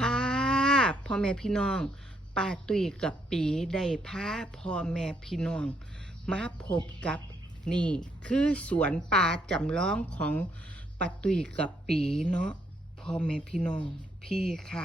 ค่ะพ่อแม่พี่น้องป้าตุยกับปีได้พาพ่อแม่พี่น้อง มาพบกับนี่คือสวนป่าจำลองของป้าตุยกับปีเนาะพ่อแม่พี่น้องพี่ค่ะ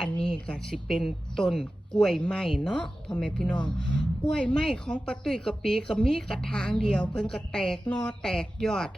อันนี้ก็สิเป็นต้นกล้วยไม้เนาะพ่อแม่พี่น้อง กล้วยไม้ของป้าตุ้ยกับปีก็มีกระถางเดียว เพิ่นก็แตกนอแตกยอด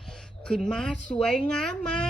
ขึ้นมาสวยงามมา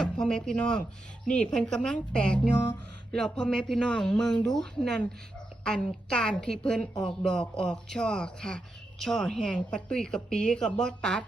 กพ่อแม่พี่น้อง นี่เพิ่นกำลังแตกยอแล้วพ่อแม่พี่น้องเมืองดูนั่นอันการที่เพิ่นออกดอกออกช่อค่ะ ช่อแห้งปะตุ้ยกะปีกับบ่ตัด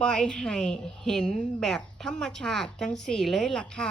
ปล่อยให้เห็นแบบธรรมชาติจังสี่เลยล่ะค่ะ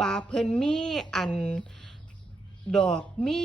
ว่าเพิ่นมีอัน ดอกมี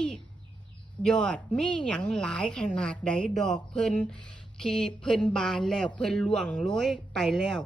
ยอดมีหยังหลายขนาดใดดอกเพิ่นที่เพิ่นบานแล้วเพิ่นล่วงโรยไปแล้ว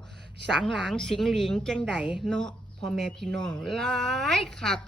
สังหลางสิงหลิงจังใดเนาะพ่อแม่พี่น้องหลายคัก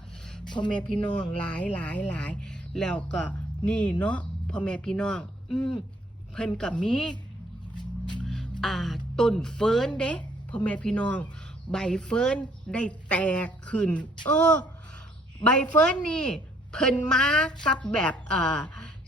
พ่อแม่พี่น้องหลายหลายหลายแล้วก็นี่เนาะพ่อแม่พี่น้อง อืมเพิ่นก็มีอ่าต้นเฟิร์นเด้พ่อแม่พี่น้อง ใบเฟิร์นได้แตกขึ้น เออ ใบเฟิร์นนี่ เพิ่นมากับแบบเอ่อ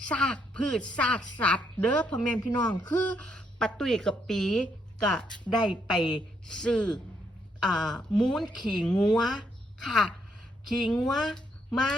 ซากพืชซากสัตว์ เด้อพ่อแม่พี่น้องคือปะตุยกับปีก็ได้ไปซื้ออ่ามูนขี่งัวค่ะ ขี่งัวมา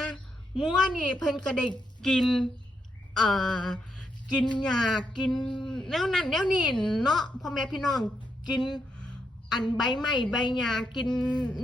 งัวนี่เพิ่นก็ได้กินอ่ากินหญ้ากินแนวนั้นแนวนี้เนาะพ่อแม่พี่น้องกินอันใบไม้ใบหญ้ากิน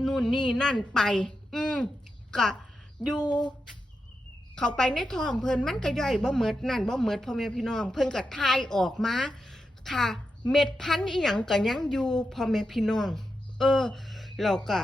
นู่นนี่นั่นไป อืมก็อยู่ เข้าไปในท้องเพิ่นมันก็ย่อยบ่เหมิดนั่นบ่เหมิดพ่อแม่พี่น้อง เพิ่นก็ทายออกมาค่ะ เม็ดพันธุ์อีหยังก็ยังอยู่พ่อแม่พี่น้อง เออเราก็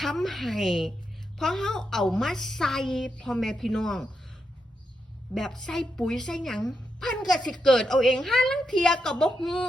ทำให้พอเฮาเอามาใส่พ่อแม่พี่น้อง แบบใส่ปุ๋ยใส่หยังพันก็สิเกิดเอาเองห้าลังเทียก็บ่ฮู้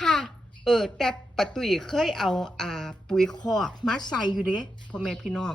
ค่ะ เออ แต่ปะตุยเคยเอาอ่าปุ๋ยคอกมาใส่อยู่เด้พ่อแม่พี่น้อง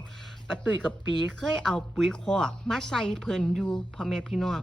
ปะตุยกับปีเคยเอาปุ๋ยคอกมาใส่เพิ่นอยู่พ่อแม่พี่น้อง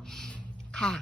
ค่ะ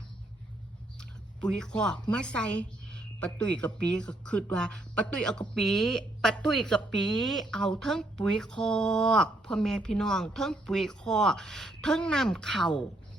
ปุ๋ยคอกมาใส่ปะตุยกับปีก็คิดว่าปะตุยเอากับปีปะตุยกับปี เอาเทั้งปุ๋ยคอกพ่อแม่พี่น้องเทั้งปุ๋ยคอกเทั้งน้ำเข่า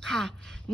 ค่ะ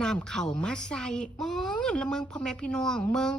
น้ำเข่ามาใส่มองล้วเมืองพ่อแม่พี่น้องเมือง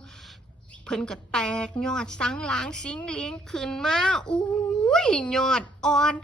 เพิ่นก็แตกยอดสังหลางสิงเลี้ยงขึ้นมาอุ้ยยอดอ่อน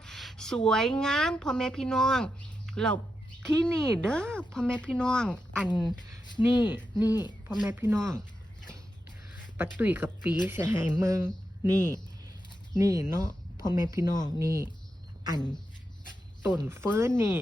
สวยงามพ่อแม่พี่น้องเราที่นี่เด้อพ่อแม่พี่น้อง อันนี่นี่พ่อแม่พี่น้องปะตุยกับปีเสียหายเมืองนี่ นี่เนาะพ่อแม่พี่น้องนี่ อันต้นเฟิร์นนี่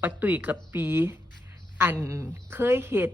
ปะตุยกับปี อันเคยเห็ด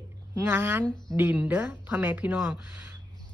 งานดินเด้อพ่อแม่พี่น้อง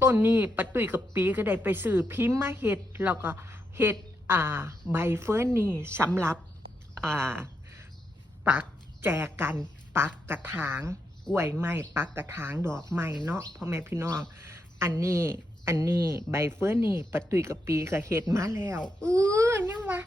ต้นนี้ปะตุยกับปีก็ได้ไปซื้อพิมพ์มาเห็ดแล้วก็เห็ดอ่าใบเฟิร์นนี่สำหรับอ่าปักแจกันปักกระถางกล้วยไม้ปักกระถางดอกไม้เนาะพ่อแม่พี่น้อง อันนี้อันนี้ใบเฟิร์นนี่ปะตุยกับปีก็เห็ดมาแล้วเออยังวะ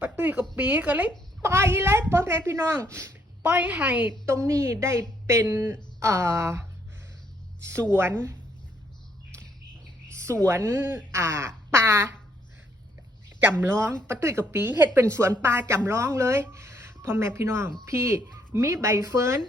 ปะตุยกับปีก็เลยปล่อยเลยพ่อแม่พี่น้อง ปล่อยให้ตรงนี้ได้เป็นอ่อสวน สวนอ่าป่าจำลองปะตุ้ยกับปีเฮ็ดเป็นสวนป่าจำลองเลยพ่อแม่พี่น้อง พี่มีใบเฟิร์น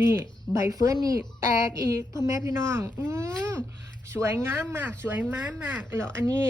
นี่ใบเฟิร์นนี่แตกอีกพ่อแม่พี่น้อง อืมสวยงามมาก สวยมากมากแล้วอันนี้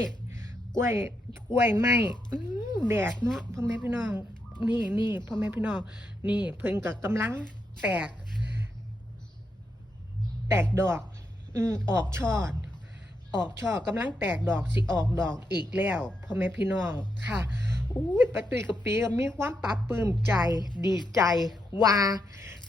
กล้วยกล้วยไม้อืมแดดเนาะพ่อแม่พี่น้อง นี่นี่พ่อแม่พี่น้อง นี่เพิ่นกับกำลังแตก แตกดอก อืมออกช่อ ออกช่อกำลังแตกดอกสิออกดอกอีกแล้วพ่อแม่พี่น้องค่ะอุ้ยปะตุยกับปีกมีความปลาบปลื้มใจดีใจว่า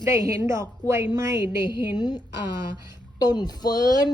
ได้เห็นดอกกล้วยไม้ได้เห็นอ่าต้นเฟิร์น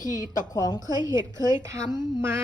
ที่ตะของเคยเห็ดเคยทำมา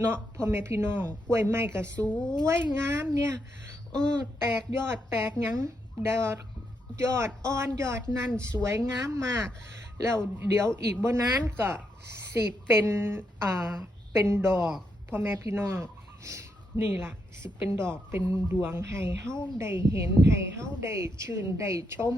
เนาะพ่อแม่พี่น้องกล้วยไม้ก็สวยงามเนี่ยเออแตกยอดแตกยังดอกยอดอ่อนยอดนั่นสวยงามมาก แล้วเดี๋ยวอีกบนนั้นก็สิเป็นอ่าเป็นดอกพ่อแม่พี่น้อง นี่ล่ะ สิเป็นดอกเป็นดวงให้เฮาได้เห็นให้เฮาได้ชื่นได้ชม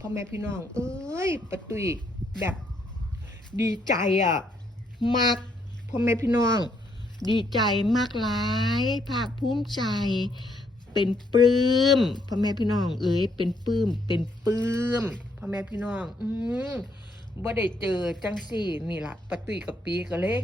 พ่อแม่พี่น้อง เอ้ยประตุยแบบดีใจอะมากพ่อแม่พี่น้อง ดีใจมากหลายภาคภูมิใจ เป็นปลื้มพ่อแม่พี่น้อง เอ้ยเป็นปลื้มเป็นปลื้มพ่อแม่พี่น้อง อืมบ่ได้เจอจังสี่นี่ละปะตุยกับปีก็เลย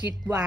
คิดว่า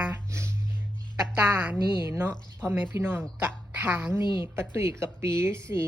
ตะกานี่เนาะพ่อแม่พี่น้องกะถางนี่ปะตุยกับปีสิ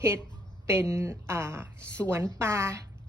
เฮ็ดเป็นอ่าสวนปลา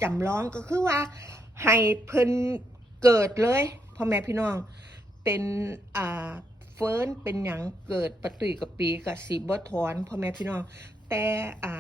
จำลองก็คือว่า ให้เพิ่นเกิดเลยพ่อแม่พี่น้องเป็นอ่า เฟิร์นเป็นหยังเกิดปะตุยกับปีกับสีบ่ถอนพ่อแม่พี่น้อง แต่อ่า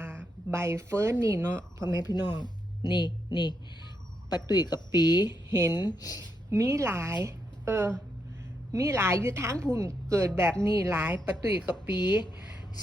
ใบเฟิร์นนี่เนาะพ่อแม่พี่น้อง นี่นี่ปะตุยกับปีเห็นมีหลาย เออ มีหลายอยู่ทางพุ่นเกิดแบบนี้หลายปะตุยกับปี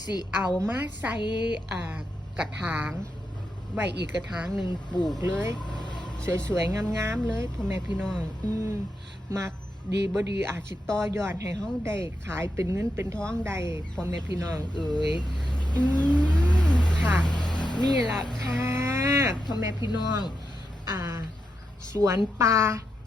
สิเอามาใส่อ่ากระถางไว้อีกกระถางหนึ่งปลูกเลย สวยๆงามๆเลยพ่อแม่พี่น้อง อืมมัก ดีบ่ดีอาจสิต่อยอดให้เฮาได้ขายเป็นเงินเป็นทองได้พ่อแม่พี่น้องเอ๋ยอืมค่ะ นี่ล่ะค่ะพ่อแม่พี่น้อง อ่า สวนปลา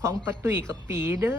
ของปะตุยกับปีเด้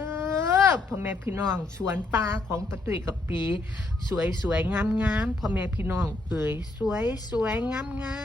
อพ่อแม่พี่น้อง สวนปลาของปะตุยกับปี สวยสวยงามงามๆพ่อแม่พี่น้อง เอ๋ยสวยสวยงามงา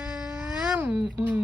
มๆอืม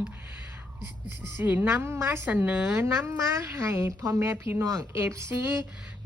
สีน้ำมาเสนอน้ำมาให้พ่อแม่พี่น้องเอฟซี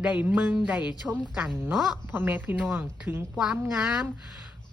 ได้เมืองได้ชมกันเนาะพ่อแม่พี่น้องถึงความงาม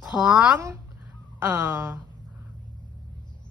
ของออ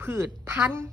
พืชพันธุ์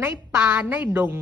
ในป่าในดง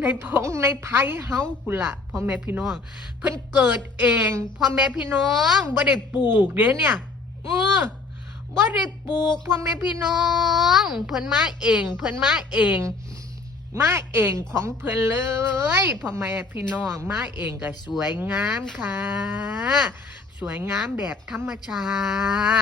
ในพงในไผ่เฮากุละพ่อแม่พี่น้อง เพิ่นเกิดเองพ่อแม่พี่น้องบ่ได้ปลูกเด้เนี่ยเออ บ่ได้ปลูกพ่อแม่พี่น้อง เพิ่นมาเอง เพิ่นมาเอง มาเองของเพิ่นเลยพ่อแม่พี่น้องมาเองก็สวยงามค่ะ สวยงามแบบธรรมชา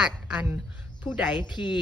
ติ อัน ผู้ใดที่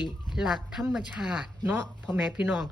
รักธรรมชาติเนาะพ่อแม่พี่น้อง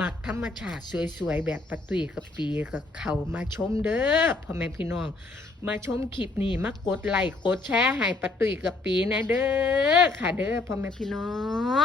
มักธรรมชาติสวยๆ แบบปะตุยกับปีก็เขามาชมเด้อพ่อแม่พี่น้อง มาชมคลิปนี้มากดไลค์กดแชร์ให้ปะตุยกับปีนะเด้อค่ะเด้อพ่อแม่พี่น้อ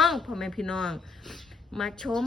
งพ่อแม่พี่น้อง มาชม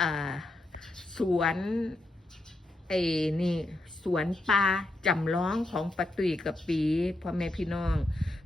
อ่าสวนเอนี่สวนปลาจำลองของปะตุยกับปีพ่อแม่พี่น้อง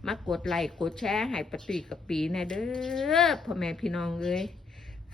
มากดไลค์กดแชร์ให้ปะตุยกับปีนะเด้อพ่อแม่พี่น้องเอ้ย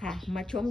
ค่ะ มาชม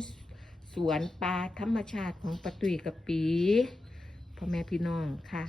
สวนปลาธรรมชาติของปะตุยกับปีพ่อแม่พี่น้องค่ะ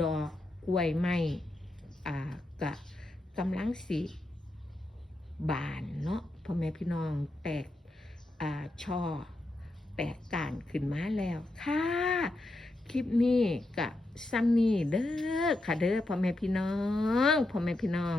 ดอกกล้วยไม้อ่ากะกำลังสีบานเนาะพ่อแม่พี่น้องแตกอ่าช่อแตกการขึ้นมาแล้วค่ะ คลิปนี้กะซัมนี่เด้อค่ะเด้อพ่อแม่พี่น้องพ่อแม่พี่น้อง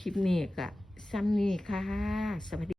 คลิปนี้กะซัมนี่ค่ะ สวัสดี